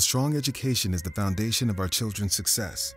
A strong education is the foundation of our children's success.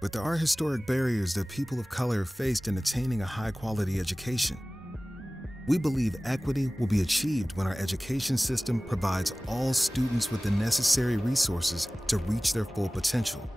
But there are historic barriers that people of color have faced in attaining a high quality education. We believe equity will be achieved when our education system provides all students with the necessary resources to reach their full potential.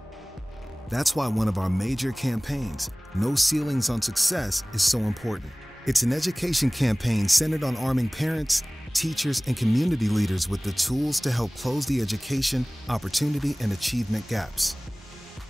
That's why one of our major campaigns, No Ceilings on Success, is so important. It's an education campaign centered on arming parents, teachers, and community leaders with the tools to help close the education, opportunity, and achievement gaps.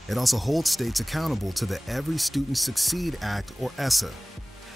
It also holds states accountable to the Every Student Succeed Act, or ESSA,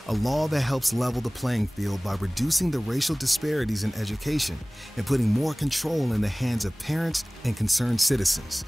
a law that helps level the playing field by reducing the racial disparities in education and putting more control in the hands of parents and concerned citizens.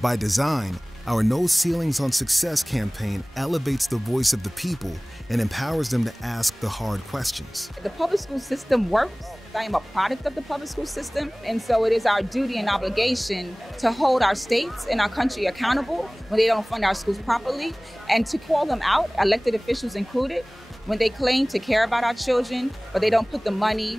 By design, our No Ceilings on Success campaign elevates the voice of the people and empowers them to ask the hard questions. The public school system works. I am a product of the public school system, and so it is our duty and obligation to hold our states and our country accountable when they don't fund our schools properly and to call them out, elected officials included, when they claim to care about our children, but they don't put the money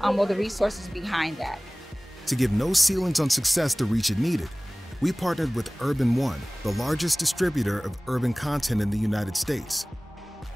um, or the resources behind that. To give No Ceilings on Success the reach it needed, we partnered with Urban One, the largest distributor of urban content in the United States.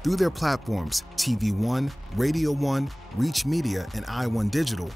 Through their platforms, TV One, Radio One, Reach Media, and iOne Digital,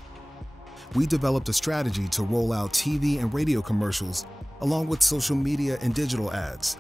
we developed a strategy to roll out TV and radio commercials along with social media and digital ads.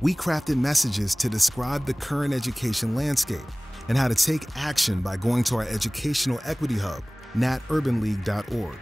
We crafted messages to describe the current education landscape and how to take action by going to our educational equity hub, naturbanleague.org.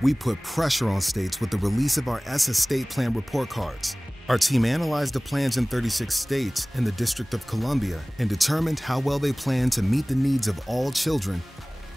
We put pressure on states with the release of our ESSA State Plan report cards. Our team analyzed the plans in 36 states and the District of Columbia and determined how well they plan to meet the needs of all children,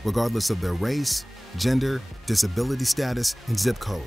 regardless of their race, gender, disability status, and zip code.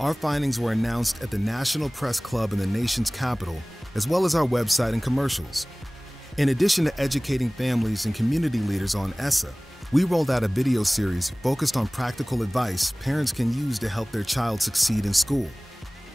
Our findings were announced at the National Press Club in the nation's capital, as well as our website and commercials. In addition to educating families and community leaders on ESSA, we rolled out a video series focused on practical advice parents can use to help their child succeed in school.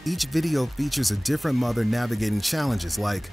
Each video features a different mother navigating challenges like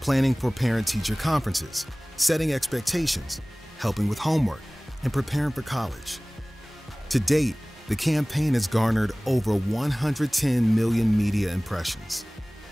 planning for parent-teacher conferences, setting expectations, helping with homework, and preparing for college. To date, the campaign has garnered over 110 million media impressions.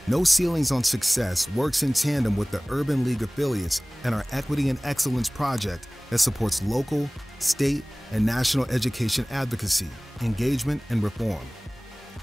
No Ceilings on Success works in tandem with the Urban League affiliates and our Equity and Excellence project that supports local, state, and national education advocacy, engagement, and reform.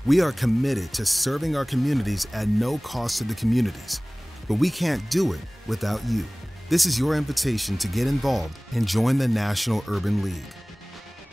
We are committed to serving our communities at no cost to the communities, but we can't do it without you. This is your invitation to get involved and join the National Urban League.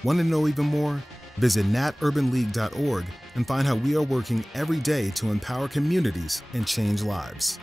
Want to know even more? Visit naturbanleague.org and find how we are working every day to empower communities and change lives.